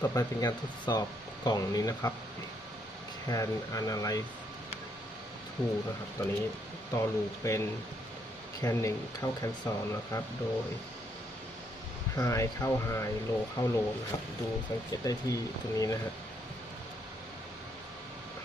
ต่อไปเป็นการทดสอบกล่องนี้นะครับ Can Analyze 2นะครับ ตอนนี้ต่อลูเป็น Can 1 เข้า Can 2 นะครับ โดย High เข้า High Low เข้า Low นะครับ ดูสังเกตได้ที่ตรงนี้นะฮะ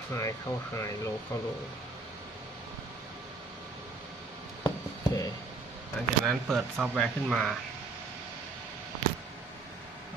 High เข้า High Low เข้า Low โอเค หลังจากนั้นเปิดซอฟต์แวร์ขึ้นมา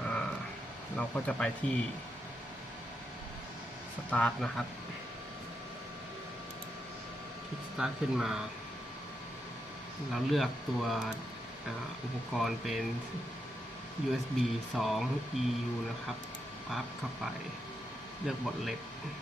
อ่า เราก็จะไปที่ Start นะครับ คลิก Start ขึ้นมา เราเลือกตัวอ,อุปกรณ์เป็น USB 2 EU นะครับปั๊บเข้าไป เลือกบทเล็ก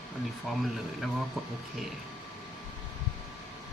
เอา default มันเลย แล้วก็กดโอเค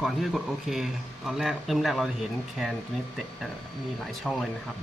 ก่อนที่จะกดโอเค ตอนแรกเริ่มแรกเราจะเห็นแคนตัวนี้เตะมีหลายช่องเลยนะครับ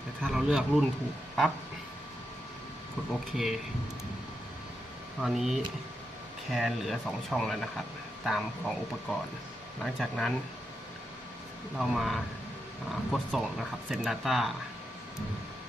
แต่ถ้าเราเลือกรุ่นถูกปั๊บ กดโอเค ตอนนี้แคนเหลือ 2 ช่องแล้วนะครับ ตามของอุปกรณ์ หลังจากนั้น เรามากดส่งนะครับ Send Data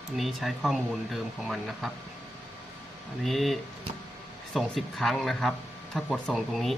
อันนี้ใช้ข้อมูลเดิมของมันนะครับ อันนี้ส่ง 10 ครั้งนะครับ ถ้ากดส่งตรงนี้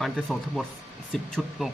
มันจะส่งทั้งหมด 10 ชุดลง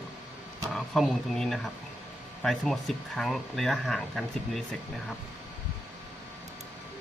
ข้อมูลตรงนี้นะครับ ไปทั้งหมด 10 ครั้งระยะห่างกัน 10มิลลิเซกนะครับ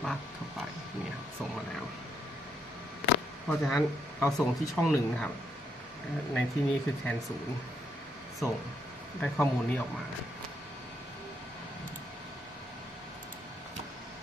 ปั๊บเข้าไปนี่ครับส่งมาแล้ว เพราะฉะนั้นเราส่งที่ช่องหนึ่งนะครับ ในที่นี้คือแคนศูนย์ส่งได้ข้อมูลนี้ออกมา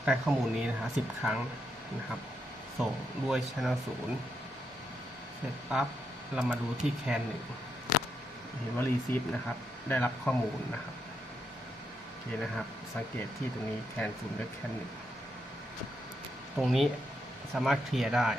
ได้ข้อมูลนี้นะฮะสิบครั้งนะครับ ส่งด้วยชน l ศูนย์เสร็จปั๊บเรามาดูที่แคนหนึ่งเห็นว่า receive นะครับ ได้รับข้อมูลนะครับ โอเคนะครับ สังเกตที่ตรงนี้แคนศูนย์และแคนหนึ่ง ตรงนี้สามารถเคลียร์ได้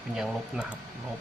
เป็นอย่างลบนะครับลบ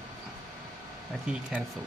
และที่แคนศู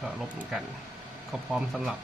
ก็ลบเหมือนกัน ก็พร้อมสำหรับ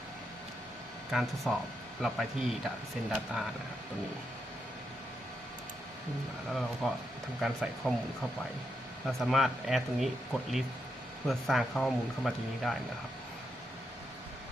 การทดสอบเราไปที่เซน Data นะครับตัวนี้ขึ้นมาแล้วเราก็ทำการใส่ข้อมูลเข้าไป เราสามารถแอดตรงนี้กดลิสต์เพื่อสร้างข้อมูลเข้ามาตรงนี้ได้นะครับ